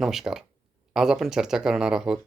नमस्कार. आज आपण चर्चा करणार आहोत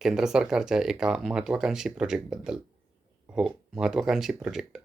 केंद्र सरकारच्या एका महत्त्वाकांक्षी प्रोजेक्टबद्दल हो महत्त्वाकांक्षी प्रोजेक्ट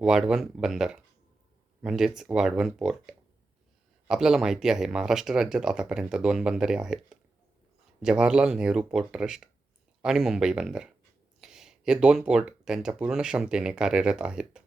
वाढवण बंदर म्हणजेच वाढवण पोर्ट आपल्याला माहिती आहे महाराष्ट्र राज्यात आतापर्यंत दोन बंदरे आहेत. जवाहरलाल नेहरू पोर्ट ट्रस्ट आणि मुंबई बंदर. हे दोन पोर्ट त्यांच्या पूर्ण क्षमतेने कार्यरत आहेत.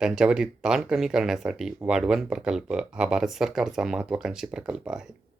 त्यांच्यावरील ताण कमी करण्यासाठी वाढवण प्रकल्प हा भारत सरकारचा महत्त्वाकांक्षी प्रकल्प आहे.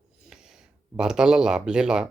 भारताला लाभलेला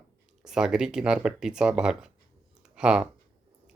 सागरी किनारपट्टीचा भाग हा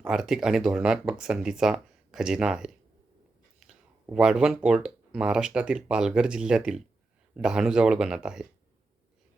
आर्थिक आणि धोरणात्मक संधीचा खजिना आहे. वाढवण पोर्ट महाराष्ट्रातील पालघर जिल्ह्यातील डहाणूजवळ बनत आहे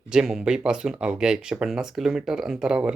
जे मुंबईपासून अवघ्या एकशे पन्नास किलोमीटर अंतरावर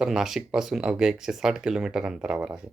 तर नाशिकपासून अवघ्या एकशे साठ किलोमीटर अंतरावर आहे.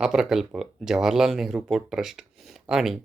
हा प्रकल्प जवाहरलाल नेहरू पोर्ट ट्रस्ट आणि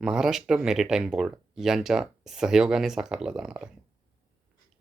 महाराष्ट्र मेरीटाईम बोर्ड यांच्या सहयोगाने साकारला जाणार आहे.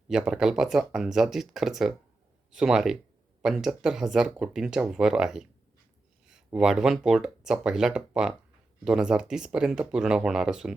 या प्रकल्पाचा अंदाजित खर्च सुमारे पंच्याहत्तर हजार कोटींच्या वर आहे. वाढवण पोर्टचा पहिला टप्पा दोन हजार तीसपर्यंत पूर्ण होणार असून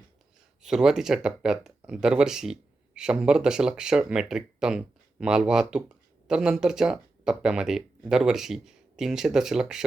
सुरुवातीच्या टप्प्यात दरवर्षी शंभर दशलक्ष मेट्रिक टन मालवाहतूक तर नंतरच्या टप्प्यामध्ये दरवर्षी तीनशे दशलक्ष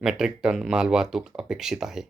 मेट्रिक टन मालवाहतूक अपेक्षित आहे.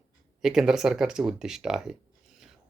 हे केंद्र सरकारचे उद्दिष्ट आहे.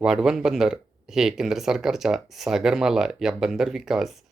वाढवण बंदर हे केंद्र सरकारच्या सागरमाला या बंदर विकास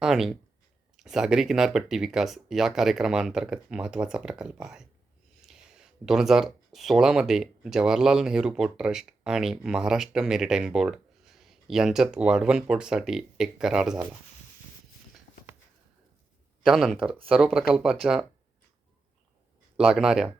आणि सागरी किनारपट्टी विकास या कार्यक्रमाअंतर्गत महत्त्वाचा प्रकल्प आहे. दोन हजार सोळामध्ये जवाहरलाल नेहरू पोर्ट ट्रस्ट आणि महाराष्ट्र मेरीटाईम बोर्ड यांच्यात वाढवण पोर्टसाठी एक करार झाला. त्यानंतर सर्व प्रकल्पाच्या लागणाऱ्या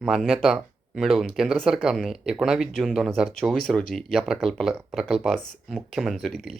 मान्यता मिळवून केंद्र सरकारने एकोणावीस जून दोन हजार चोवीस रोजी या प्रकल्पाला प्रकल्पास मुख्य मंजुरी दिली.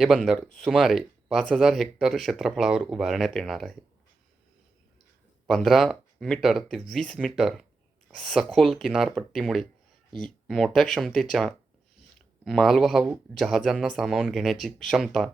हे बंदर सुमारे पाच हजार हेक्टर क्षेत्रफळावर उभारण्यात येणार आहे. पंधरा मीटर ते वीस मीटर सखोल किनारपट्टीमुळे मोठ्या क्षमतेच्या मालवाहू जहाजांना सामावून घेण्याची क्षमता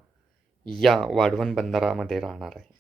या वाढवण बंदरामध्ये राहणार आहे.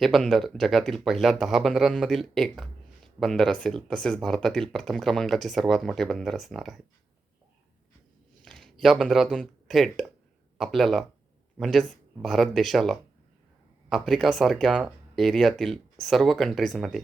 हे बंदर जगातील पहिल्या दहा बंदरांमधील एक बंदर असेल तसेच भारतातील प्रथम क्रमांकाचे सर्वात मोठे बंदर असणार आहे. या बंदरातून थेट आपल्याला म्हणजेच भारत देशाला आफ्रिकासारख्या एरियातील सर्व कंट्रीजमध्ये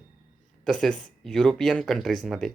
तसेच युरोपियन कंट्रीजमध्ये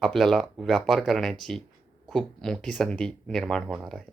आपल्याला व्यापार करण्याची खूप मोठी संधी निर्माण होणार आहे.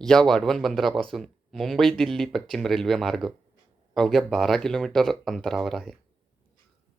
या वाढवण बंदरापासून मुंबई दिल्ली पश्चिम रेल्वे मार्ग अवघ्या बारा किलोमीटर अंतरावर आहे.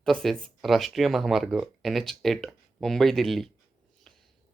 तसेच राष्ट्रीय महामार्ग N H eight Mumbai Delhi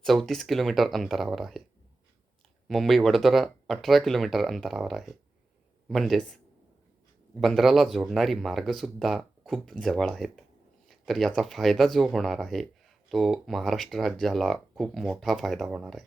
चौतीस किलोमीटर अंतरावर आहे. मुंबई वडोदरा अठरा किलोमीटर अंतरावर आहे. म्हणजेच बंदराला जोडणारी मार्गसुद्धा खूप जवळ आहेत. तर याचा फायदा जो होणार आहे तो महाराष्ट्र राज्याला खूप मोठा फायदा होणार आहे.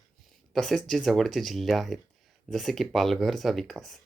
तसेच जे जवळचे जिल्हे आहेत जसे की पालघरचा विकास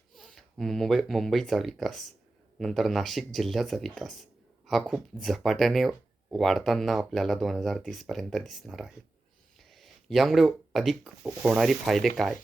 मुंबई मुंबईचा विकास नंतर नाशिक जिल्ह्याचा विकास हा खूप झपाट्याने वाढताना आपल्याला दोन हजार तीसपर्यंत दिसणार आहे. यामुळे अधिक होणारी फायदे काय?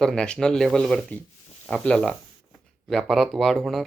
तर नॅशनल लेवलवरती आपल्याला व्यापारात वाढ होणार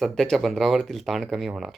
सध्याच्या बंदरावरतील ताण कमी होणार.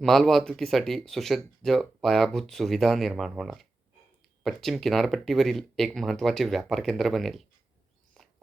मालवाहतुकीसाठी सुसज्ज पायाभूत सुविधा निर्माण होणार. पश्चिम किनारपट्टीवरील एक महत्त्वाचे व्यापार केंद्र बनेल.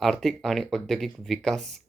आर्थिक आणि औद्योगिक विकास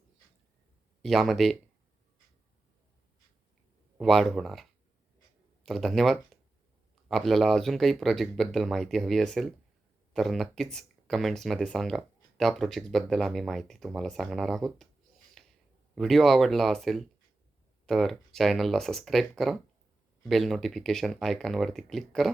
यामध्ये वाढ होणार. तर धन्यवाद. आपल्याला अजून काही प्रोजेक्टबद्दल माहिती हवी असेल तर नक्कीच कमेंट्समध्ये सांगा. त्या प्रोजेक्टबद्दल आम्ही माहिती तुम्हाला सांगणार आहोत. व्हिडिओ आवडला असेल तर चॅनलला सबस्क्राईब करा. बेल नोटिफिकेशन आयकॉनवरती क्लिक करा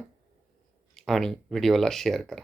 आणि व्हिडिओला शेअर करा.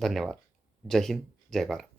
धन्यवाद. जय हिंद जय भारत.